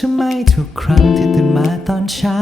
ทำไมทุกครั้งที่ตื่นมาตอนเช้า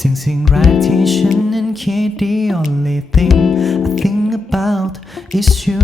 สิ่งสิ่งแรกที่ฉันนั้นคิด The only thing I think about is you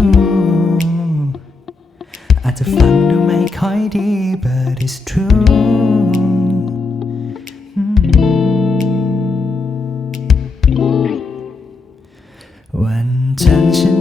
อาจจะฟังดูไม่ค่อยดี but it's true วันจันทร์ฉัน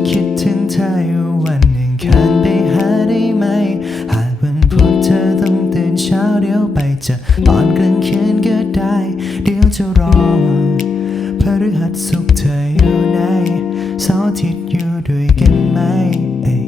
ตื่นเช้าเดี๋ยวไปเจะตอนกลางคืนก็ได้ เดี๋ยวจะรอพฤหัสสุขเธออยู่ไหนเสาร์อาทิตย์อยู่ด้วยกันไหมเอ้ย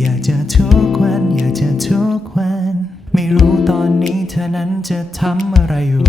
อยากจะทุกวัน อยากจะทุกวัน ไม่รู้ตอนนี้เธอนั้นจะทำอะไรอยู่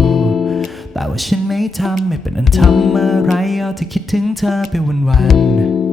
แต่ว่าฉันไม่ทำไม่เป็นอันทำอะไรเอาที่คิดถึงเธอไปวันวัน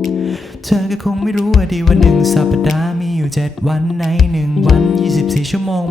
ๆเธอก็คงไม่รู้ว่าดีวันหนึ่งสัปดาห์มีอยู่7วันในหนึ่งวัน 24 ชั่วโมง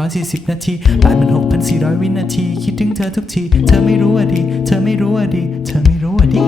1440 นาทีผ่านมัน 6,400 วินาที คิดถึงเธอทุกที เธอไม่รู้ว่าดี เธอไม่รู้ว่าดี เธอไม่รู้ว่าดี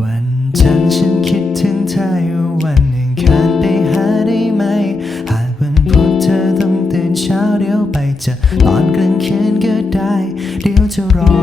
วันจันทร์ฉันคิดถึงเธออยู่วันหนึ่งคันไปหาได้ไหม หากวันพุธเธอต้องตื่นเช้าเดี๋ยวไปจะตอนกลางคืนก็ได้ เดี๋ยวจะรอ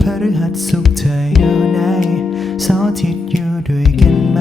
พฤหัสสุขเธออยู่ไหนเสาร์อาทิตย์อยู่ด้วยกันไหม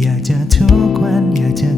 อยากจะทุกวันอยากจะ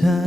ธอ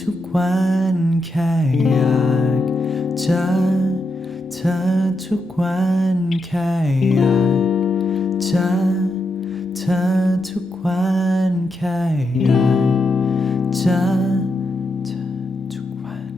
ทุกวันแค่อยากเจอเธอทุกวันแค่อยากเจอเธอทุกวันแค่อยากเจอเธอทุกวัน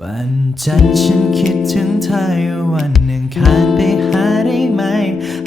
วันจันทร์ฉันคิดถึงเธออยู่วันหนึ่งคานไปหาได้ไหม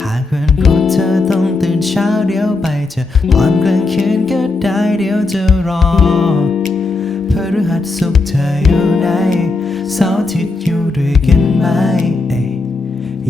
หากวันพุธเธอต้องตื่นเช้าเดี๋ยวไปเจะตอนกลางคืนก็ได้เดี๋ยวจะรอ ฤหัสสุขเธออยู่ไหนเสาร์อาทิตย์อยู่ด้วยกันไหมเอ้ย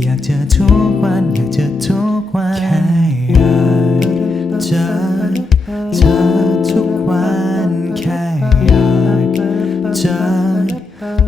อยากเจอทุกวันอยากเจอทุกวันแค่อยากเจอเธอทุกวันแค่อยากเจอ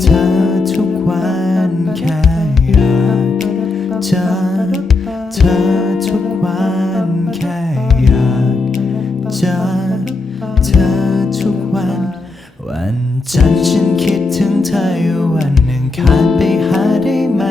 เธอทุกวันแค่อยากเจอเธอทุกวันแค่อยากเจอ จันทร์ฉันคิดถึงเธออยู่วันหนึ่งคานไปหาได้ไหม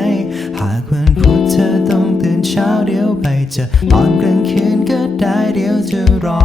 หากวันพุธเธอต้องตื่นเช้าเดี๋ยวไปจะตอนกลางคืนก็ได้เดี๋ยวจะรอ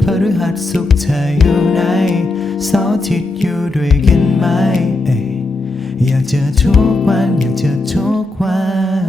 พฤหัสสุขเธออยู่ไหนเสาร์อาทิตย์อยู่ด้วยกันไหมเอ้ยอยากเจอทุกวันอยากเจอทุกวัน